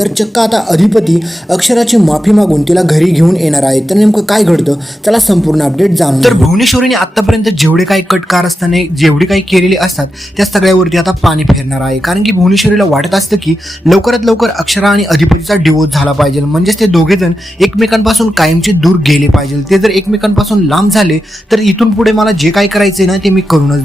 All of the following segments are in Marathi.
तर चक्क आता अधिपती अक्षराची माफी मागून तिला घरी घेऊन येणार आहे. तर नेमकं काय घडतं? चला संपूर्ण अपडेट जाणून तर. भुवनेश्वरीने आतापर्यंत जेवढे काही कट कारस्थाने जेवढे काही केलेले असतात त्या सगळ्यावरती आता पाणी फिरणार आहे. कारण की भुवनेश्वरीला वाटत असतं की लवकरात लवकर अक्षरा आणि अधिपतीचा डिवोर्स झाला पाहिजे. म्हणजेच ते दोघे जण एकमेकांपासून कायमचे दूर गेले पाहिजे. ते जर एकमेकांपासून लांब झाले तर इथून पुढे मला जे काही करायचे ना ते मी करूनच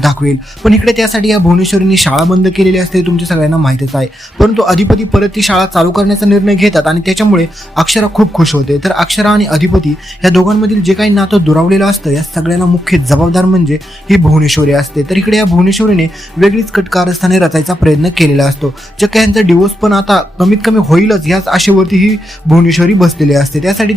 दाखवेल. पण इकडे त्यासाठी या भुवनेश्वरीने शाळा बंद केलेली असते तुमच्या सगळ्यांना माहितच आहे. परंतु अधिपती परत ती शाळा चालू करण्याचा निर्णय घेतात आणि त्याच्यामुळे अक्षरा खूप खुश होते. तर अक्षरा आणि अधिपती या दोघांमधील जे काही नातं दुरावलेलं असतं या सगळ्यांना मुख्य जबाबदार म्हणजे ही भुवनेश्वरी असते. तर इकडे या भुवनेश्वरीने वेगळीच कटकारस्थाने रचायचा प्रयत्न केलेला असतो. चक्क यांचा डिवोर्स पण आता कमीत कमी होईलच याच आशेवरती ही भुवनेश्वरी बसलेली असते. त्यासाठी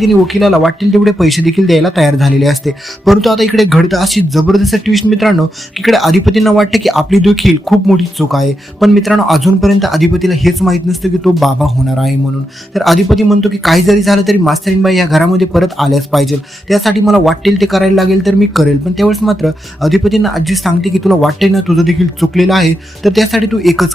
तिने वकिलाला वाटेल तेवढे पैसे देखील द्यायला तयार झालेले असते. परंतु आता इकडे घडतं अशी जबरदस्त ट्विस्ट मित्रांनो इकडे अधिपतींना वाटतं की आपली देखील खूप मोठी चूक आहे. पण मित्रांनो अजूनपर्यंत अधिपतीला हेच माहीत नसतं की तो बाबा होणार आहे म्हणून. तर अधिपती म्हणतो की काही जरी झालं तरी मास्तरीनबाई या घरामध्ये परत आल्याच पाहिजे त्यासाठी मला वाटेल ते करायला लागेल तर मी करेल. पण त्यावेळेस मात्र अधिपतींना आजी सांगते की तुला वाटते ना तुझं देखील चुकलेलं आहे तर त्यासाठी तू एकच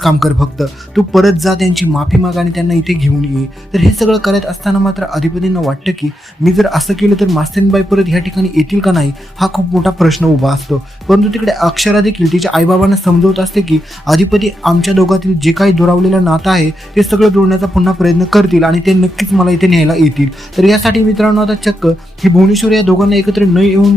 काम कर फक्त. तू परत जा त्यांची माफी माग आणि त्यांना इथे घेऊन ये. तर हे सगळं करत असताना मात्र अधिपतींना वाटतं की मी जर असं केलं तर मास्तरीनबाई परत ह्या ठिकाणी येतील का नाही हा खूप मोठा प्रश्न उभा असतो. परंतु तिकडे अक्षरा देखील तिच्या आईबाबांना समजवत असते की अधिपती आमच्या दोघातील जे काही दुरावलेलं नातं आहे ते सगळं जोडण्याचा पुन्हा प्रयत्न करतील आणि ते नक्कीच मला इथे न्यायला येतील. तर यासाठी मित्रांनो आता चक्क ही भुवनेश्वर या दोघांना एकत्र न येऊन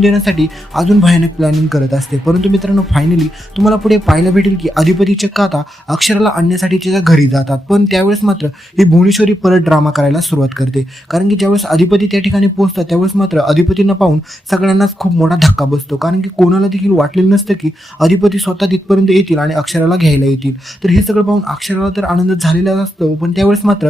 देण्यासाठी अजून भयानक प्लॅनिंग करत असते. परंतु मित्रांनो फायनली तुम्हाला पुढे पाहायला भेटेल की अधिपती चक्क आता अक्षराला आणण्यासाठी तिच्या घरी जातात. पण त्यावेळेस मात्र ही भुवनेश्वरी परत ड्रामा करायला सुरुवात करते. कारण की ज्यावेळेस अधिपती त्या ठिकाणी पोहोचतात त्यावेळेस मात्र अधिपतींना पाहून सगळ्यांनाच खूप मोठा धक्का बसतो. कारण की कोणाला देखील वाटलेलं नसतं की अधिपती स्वतः तिथपर्यंत येतील आणि अक्षराला घ्यायला येतील. तर हे सगळं पाहून अक्षराला तर आनंद झालेला असतो पण त्यावेळेस मात्र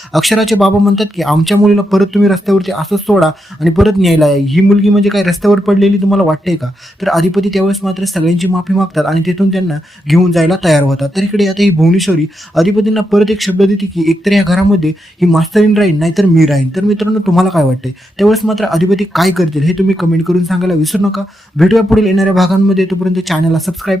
अक्षराचे बाबा म्हणतात की आमच्या मुलीला परत तुम्ही रस्त्यावरती असंच सोडा आणि परत न्यायला या. ही मुलगी म्हणजे काय? रस्त्यावर पडलेली तुम्हाला वाटते का? तर अधिपती त्यावेळेस मात्र सगळ्यांची माफी मागतात आणि तिथून त्यांना घेऊन जायला तयार होतात. तर इकडे आता ही भुवनेश्वरी अधिपतींना परत एक शब्द देते की एकतर या घरामध्ये ही मास्तरीन राहीन नाहीतर मी राहीन. तर मित्रांनो तुम्हाला काय वाटते त्यावेळेस मात्र अधिपती काय करतील हे तुम्ही कमेंट करून सांगायला विसरू नका. भेटूया पुढील येणाऱ्या भागांमध्ये. तोपर्यंत चॅनलला सबस्क्राईब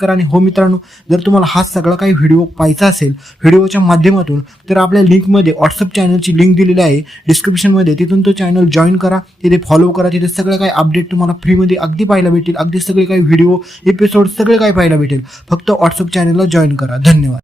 करा आणि हो मित्रांनो जर तुम्हाला हा सगळा काही व्हिडिओ पाहायचा असेल व्हिडिओच्या माध्यमातून तर आपल्या लिंकमध्ये व्हॉट्सअप चॅनलची लिंक दिलेली आहे. डिस्क्रिप्शनमध्ये तिथून तो चॅनल जॉईन करा. तिथे फॉलो करा. तिथे सगळं काही अपडेट तुम्हाला फ्रीमध्ये अगदी पाहायला भेटेल. अगदी सगळे काही व्हिडिओ एपिसोड सगळे काही पाहायला भेटेल. फक्त व्हॉट्सअप चॅनलला जॉईन करा. धन्यवाद.